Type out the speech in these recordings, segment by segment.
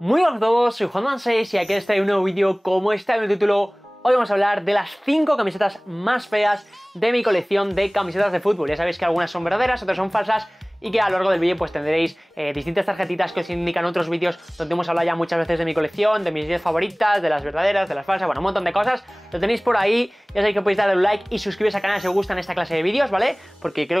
Muy buenas a todos, soy Juan6 y aquí está un nuevo vídeo como está en el título. Hoy vamos a hablar de las 5 camisetas más feas de mi colección de camisetas de fútbol. Ya sabéis que algunas son verdaderas, otras son falsas y que a lo largo del vídeo pues tendréis eh, distintas tarjetitas que os indican otros vídeos donde hemos hablado ya muchas veces de mi colección, de mis 10 favoritas, de las verdaderas, de las falsas, bueno, un montón de cosas. Lo tenéis por ahí, ya sabéis que podéis darle un like y suscribiros al canal si os gustan esta clase de vídeos, ¿vale? Porque creo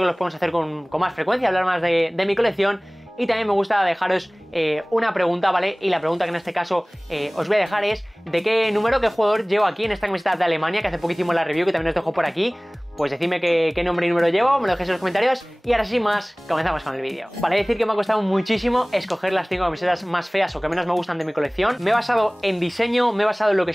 que los podemos hacer con, más frecuencia, hablar más de, de mi colección y también me gusta dejaros eh, una pregunta, ¿vale? Y la pregunta que en este caso eh, os voy a dejar es ¿de qué número, qué jugador llevo aquí en esta camiseta de Alemania? Que hace poco hicimos la review, que también os dejo por aquí. Pues decidme qué, nombre y número llevo, me lo dejéis en los comentarios y ahora sí más, comenzamos con el vídeo. Vale, decir que me ha costado muchísimo escoger las 5 camisetas más feas o que menos me gustan de mi colección. Me he basado en diseño, me he basado en lo que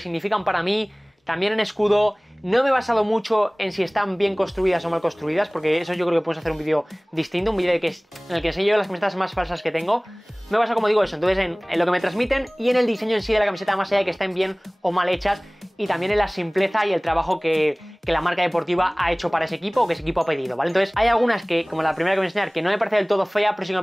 significan para mí, también en escudo no me he basado mucho en si están bien construidas o mal construidas, porque eso yo creo que podemos hacer un vídeo distinto, un vídeo en el que enseño las camisetas más falsas que tengo. Me he basado, como digo, eso, entonces en, lo que me transmiten y en el diseño en sí de la camiseta, más allá de que estén bien o mal hechas, y también en la simpleza y el trabajo que, que la marca deportiva ha hecho para ese equipo o que ese equipo ha pedido, ¿vale? Entonces hay algunas que, como la primera que voy a enseñar, que no me parece del todo fea, pero sí que me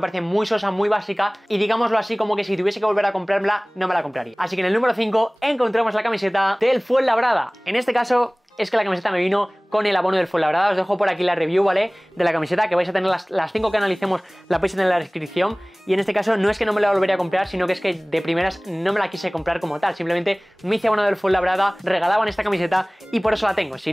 parece muy sosa, muy básica y digámoslo así como que si tuviese que volver a comprarla, no me la compraría. Así que en el número 5 encontramos la camiseta del Fuenlabrada. En este caso es que la camiseta me vino con el abono del Fuenlabrada. Os dejo por aquí la review, ¿vale? De la camiseta, que vais a tener las, las cinco que analicemos, la podéis tener en la descripción. Y en este caso no es que no me la volvería a comprar, sino que es que de primeras no me la quise comprar como tal. Simplemente me hice abono del Fuenlabrada, regalaban esta camiseta y por eso la tengo. Si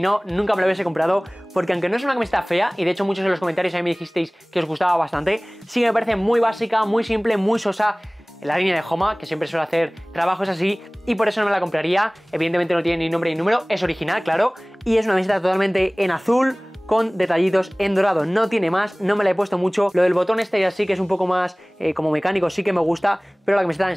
no, nunca me la hubiese comprado, porque aunque no es una camiseta fea, y de hecho muchos en los comentarios ahí me dijisteis que os gustaba bastante, sí que me parece muy básica, muy simple, muy sosa en la línea de Homa, que siempre suele hacer trabajos así, y por eso no me la compraría. Evidentemente no tiene ni nombre ni número, es original, claro, y es una camiseta totalmente en azul, con detallitos en dorado. No tiene más, no me la he puesto mucho. Lo del botón este así que es un poco más eh, como mecánico, sí que me gusta, pero la camiseta en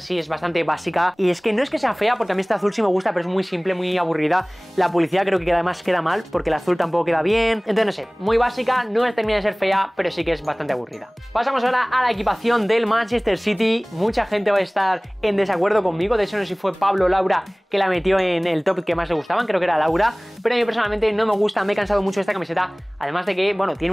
sí es bastante básica. Y es que no es que sea fea, porque a mí esta azul sí me gusta, pero es muy simple, muy aburrida. La publicidad creo que además queda mal, porque el azul tampoco queda bien. Entonces no sé, muy básica, no termina de ser fea, pero sí que es bastante aburrida. Pasamos ahora a la equipación del Manchester City. Mucha gente va a estar en desacuerdo conmigo, de hecho no sé si fue Pablo Laura que la metió en el top que más le gustaban, creo que era Laura, pero a mí personalmente no me gusta, me he cansado mucho esta camiseta, además de que, bueno, tiene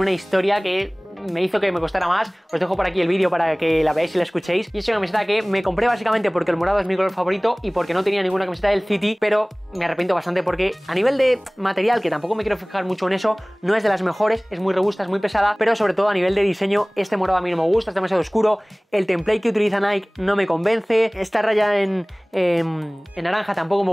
una historia que me hizo que me costara más. Os dejo por aquí el vídeo para que la veáis y la escuchéis. Y es una camiseta que me compré básicamente porque el morado es mi color favorito y porque no tenía ninguna camiseta del City, pero me arrepiento bastante porque a nivel de material, que tampoco me quiero fijar mucho en eso, no es de las mejores, es muy robusta, es muy pesada, pero sobre todo a nivel de diseño, este morado a mí no me gusta, es demasiado oscuro, el template que utiliza Nike no me convence, esta raya en, en, naranja tampoco me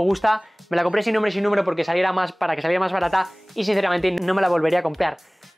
gusta, me la compré sin nombre sin número porque saliera más, para que saliera más barata y sinceramente no me la volvería a comprar.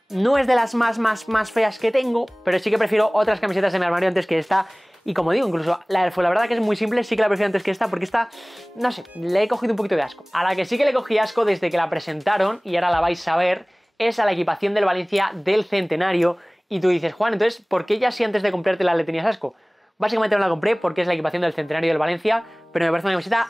No es de las más, más, más feas que tengo, pero sí que prefiero otras camisetas de mi armario antes que esta. Y como digo, incluso la fue la verdad que es muy simple, sí que la prefiero antes que esta, porque esta, no sé, le he cogido un poquito de asco. A la que sí que le cogí asco desde que la presentaron, y ahora la vais a ver, es a la equipación del Valencia del Centenario. Y tú dices, Juan, entonces, ¿por qué ya si antes de comprártela le tenías asco? Básicamente no la compré porque es la equipación del Centenario del Valencia, pero me parece una camiseta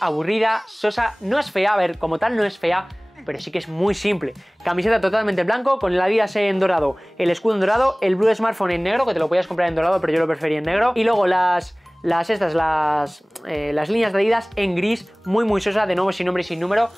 aburrida, sosa, no es fea, a ver, como tal no es fea, pero sí que es muy simple. Camiseta totalmente blanco, con el Adidas en dorado, el escudo en dorado, el Blue Smartphone en negro, que te lo podías comprar en dorado, pero yo lo prefería en negro, y luego las las estas, las, eh, las líneas de Adidas en gris, muy muy sosa, de nuevo sin nombre y sin número.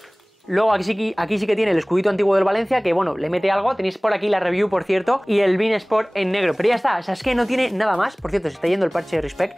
Luego aquí sí, aquí sí que tiene el escudito antiguo del Valencia, que bueno, le mete algo, tenéis por aquí la review, por cierto, y el Bean Sport en negro, pero ya está, o sea, es que no tiene nada más, por cierto, se está yendo el parche de Respect.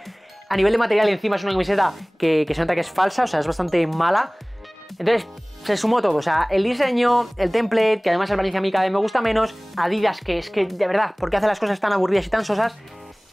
A nivel de material encima es una camiseta que, que se nota que es falsa, o sea, es bastante mala. Entonces, se sumó todo, o sea, el diseño, el template, que además el Valencia cada vez me gusta menos, Adidas, que es que de verdad, porque hace las cosas tan aburridas y tan sosas,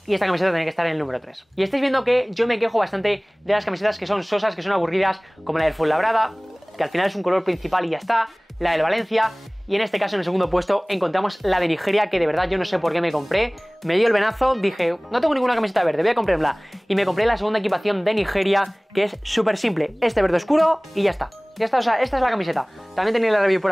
y esta camiseta tiene que estar en el número 3. Y estáis viendo que yo me quejo bastante de las camisetas que son sosas, que son aburridas, como la del Fuenlabrada, que al final es un color principal y ya está, la del Valencia, y en este caso en el segundo puesto encontramos la de Nigeria, que de verdad yo no sé por qué me compré, me dio el venazo, dije, no tengo ninguna camiseta verde, voy a comprarla, y me compré la segunda equipación de Nigeria, que es súper simple, este verde oscuro, y ya está. Ya esta es la camiseta. También tenía la review por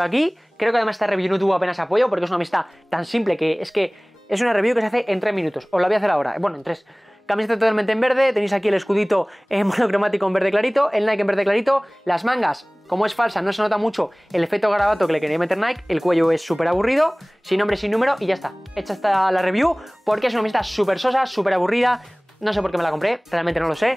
aquí. Creo que además esta review no tuvo apenas apoyo porque es una camiseta tan simple que es que es una review que se hace en 3 minutos. Os la voy a hacer ahora. Bueno, en 3. Camiseta totalmente en verde, tenéis aquí el escudito en monocromático en verde clarito, el Nike en verde clarito, las mangas, como es falsa, no se nota mucho el efecto garabato que le quería meter Nike, el cuello es súper aburrido, sin nombre, sin número y ya está. Hecha está la review porque es una camiseta súper sosa, súper aburrida, no sé por qué me la compré, realmente no lo sé.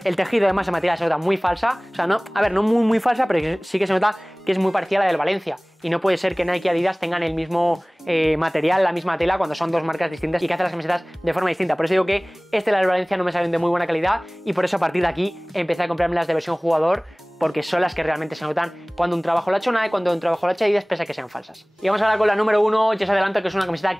El tejido además de material se nota muy falsa, o sea, no, a ver, no muy muy falsa, pero sí que se nota que es muy parecida a la del Valencia. y no puede ser que Nike y Adidas tengan el mismo eh, material, la misma tela, cuando son dos marcas distintas y que hacen las camisetas de forma distinta. Por eso digo que este de Valencia no me salen de muy buena calidad y por eso a partir de aquí empecé a comprarme las de versión jugador porque son las que realmente se notan cuando un trabajo lo ha hecho cuando un trabajo lo ha hecho Adidas, pese a que sean falsas. Y vamos a hablar con la número uno, ya os adelanto que es una camiseta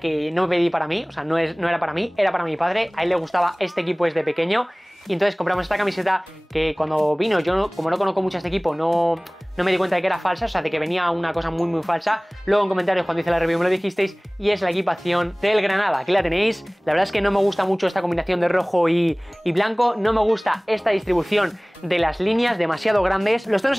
que no pedí para mí, o sea, no, es, no era para mí, era para mi padre, a él le gustaba este equipo desde pequeño y entonces compramos esta camiseta que cuando vino, yo como no conozco mucho este equipo, no, no me di cuenta de que era falsa, o sea, de que venía una cosa muy muy falsa. Luego en comentarios cuando hice la review me lo dijisteis y es la equipación del Granada. Aquí la tenéis. La verdad es que no me gusta mucho esta combinación de rojo y, blanco, no me gusta esta distribución de las líneas demasiado grandes. Los tonos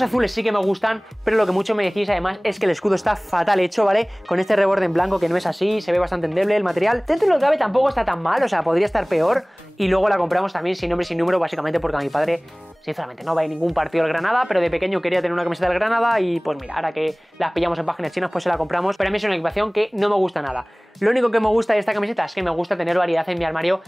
azules sí que me gustan, pero lo que mucho me decís además es que el escudo está fatal hecho, ¿vale? Con este reborde en blanco que no es así, se ve bastante endeble el material. Dentro de lo cabe tampoco está tan mal, o sea, podría estar peor. Y luego la compramos también sin nombre sin número, básicamente porque a mi padre, sinceramente, no va a ningún partido del Granada, pero de pequeño quería tener una camiseta del Granada y pues mira, ahora que las pillamos en páginas chinas, pues se la compramos. Pero a mí es una equipación que no me gusta nada. Lo único que me gusta de esta camiseta es que me gusta tener variedad en mi armario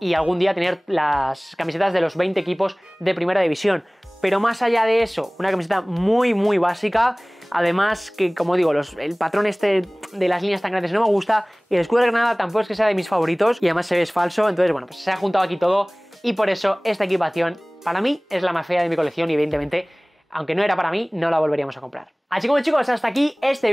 y algún día tener las camisetas de los 20 equipos de primera división. Pero más allá de eso, una camiseta muy, muy básica. Además, que como digo, el patrón este de las líneas tan grandes no me gusta. Y el escudo de Granada tampoco es que sea de mis favoritos. Y además se ve es falso. Entonces, bueno, pues se ha juntado aquí todo. Y por eso esta equipación, para mí, es la más fea de mi colección. Y evidentemente, aunque no era para mí, no la volveríamos a comprar. Así como chicos, hasta aquí este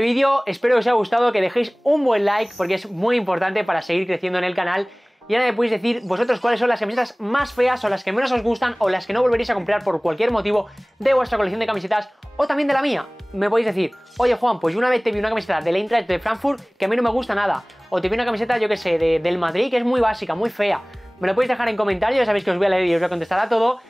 vídeo. Espero que os haya gustado, que dejéis un buen like, porque es muy importante para seguir creciendo en el canal. Y ahora me podéis decir vosotros cuáles son las camisetas más feas o las que menos os gustan o las que no volveréis a comprar por cualquier motivo de vuestra colección de camisetas o también de la mía. Me podéis decir, oye Juan, pues yo una vez te vi una camiseta del Eintracht de Frankfurt que a mí no me gusta nada. O te vi una camiseta, yo que sé, del Madrid que es muy básica, muy fea. Me lo podéis dejar en comentarios, ya sabéis que os voy a leer y os voy a contestar a todo.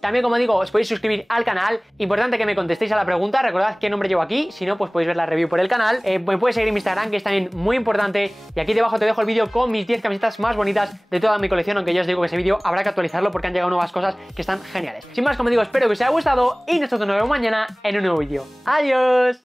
También, como digo, os podéis suscribir al canal. Importante que me contestéis a la pregunta. Recordad qué nombre llevo aquí. Si no, pues podéis ver la review por el canal. Eh, me puedes seguir en mi Instagram, que es también muy importante. Y aquí debajo te dejo el vídeo con mis 10 camisetas más bonitas de toda mi colección. Aunque yo os digo que ese vídeo habrá que actualizarlo porque han llegado nuevas cosas que están geniales. Sin más, como digo, espero que os haya gustado. Y nosotros nos vemos mañana en un nuevo vídeo. ¡Adiós!